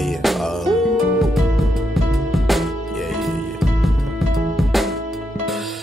yeah. Uh, yeah, yeah, yeah.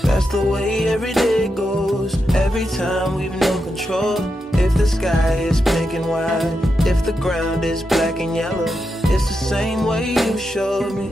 That's the way every day goes. Every time we've no control. If the sky is pink and white, if the ground is black and yellow, it's the same way you showed me.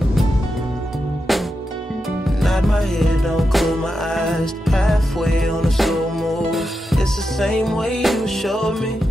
Nod my head, don't close my eyes. Halfway on a slow move, it's the same way you showed me.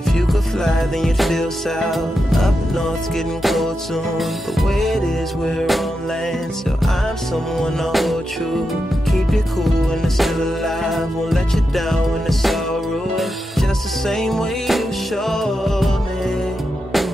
If you could fly, then you'd feel south. Up north's getting cold soon. The way it is, we're on land. So I'm someone to hold true. Keep you cool when it's still alive. Won't let you down when it's all ruined. Just the same way you showed me.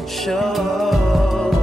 Showed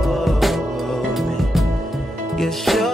me. You showed